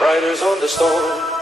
riders on the storm.